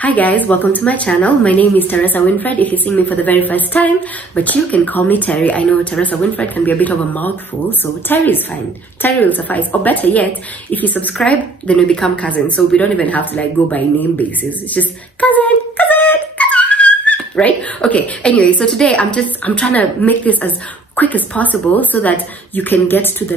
Hi guys, welcome to my channel. My name is Teresa Winfred if you're seeing me for the very first time, but you can call me Terri. I know Teresa Winfred can be a bit of a mouthful, so Terri is fine. Terri will suffice. Or better yet, if you subscribe, then we become cousins, so we don't even have to like go by name basis. It's just cousin, cousin, cousin, right? Okay, anyway, so today I'm just, I'm trying to make this as quick as possible so that you can get to the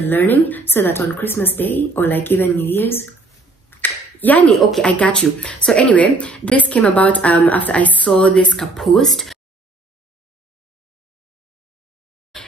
learning so that on Christmas Day or like even New Year's, Yani, okay, I got you. So anyway, this came about um, after I saw this post.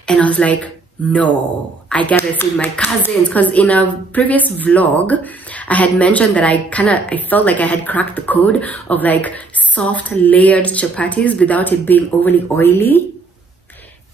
And I was like, no, I gotta see my cousins. Cause in a previous vlog, I had mentioned that I kind of, I felt like I had cracked the code of like soft layered chapatis without it being overly oily.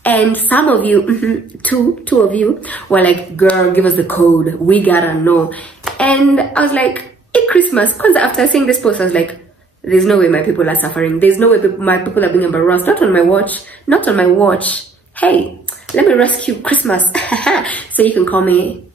And some of you, mm-hmm, two, two of you were like, girl, give us the code. We gotta know. And I was like, Christmas, because after seeing this post, I was like, there's no way my people are suffering. There's no way my people are being embarrassed. Not on my watch. Not on my watch. Hey, let me rescue Christmas. so you can call me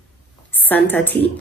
Santa T.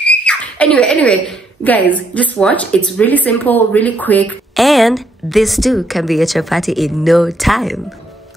anyway, anyway, guys, just watch. It's really simple, really quick. And this too can be a chapati in no time.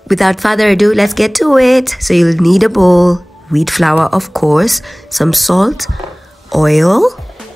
Without further ado, let's get to it. So you'll need a bowl, wheat flour, of course, some salt, oil,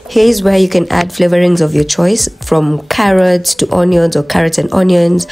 Here's where you can add flavorings of your choice from carrots to onions or carrots and onions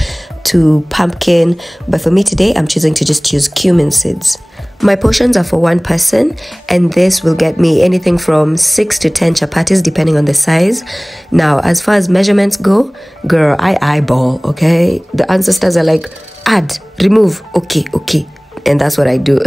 to pumpkin. But for me today, I'm choosing to just use cumin seeds. My portions are for one person, and this will get me anything from 6 to 10 chapatis depending on the size. Now, as far as measurements go, girl, I eyeball, okay? The ancestors are like, add, remove, okay, okay. And that's what I do.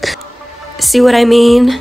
See what I mean?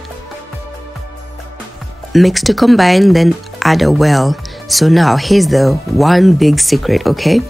Mix to combine then add a well. So now here's the one big secret okay?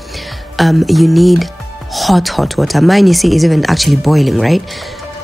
Um, you need hot hot water. Mine you see is even actually boiling right?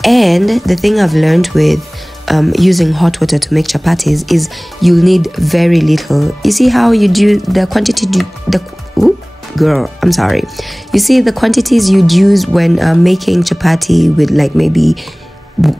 And the thing i've learned with um, using hot water to make chapatis is you'll need very little. You see how you do the quantity do, the ooh, girl i'm sorry. You see the quantities you'd use when uh, making chapati with like maybe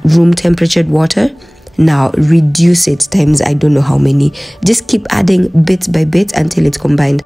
room temperatured water now reduce it times I don't know how many. Just keep adding bit by bit until it's combined.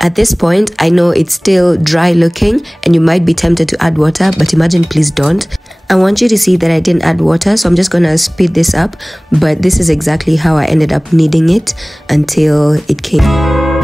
At this point, I know it's still dry looking and you might be tempted to add water, but imagine please don't. I want you to see that I didn't add water, so I'm just gonna speed this up, but this is exactly how I ended up kneading it until it came.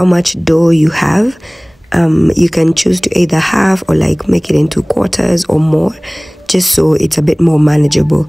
How much dough you have um, you can choose to either half or like make it into quarters or more just so it's a bit more manageable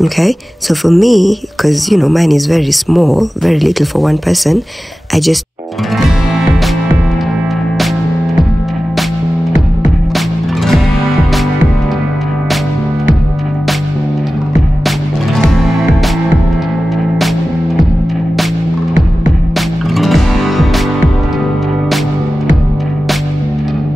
okay? So for me because you know mine is very small very little for one person i just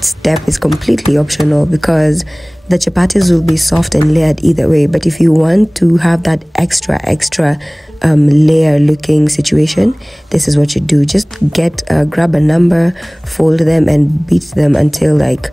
step is completely optional because the chapatis will be soft and layered either way. But if you want to have that extra, extra um, layer looking situation, this is what you do. Just get, uh, grab a number, fold them, and beat them until like,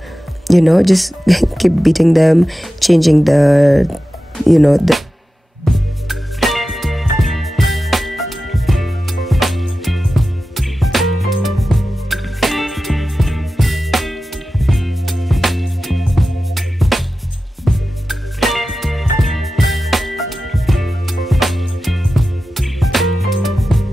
you know, just keep beating them, changing the, you know, the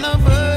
my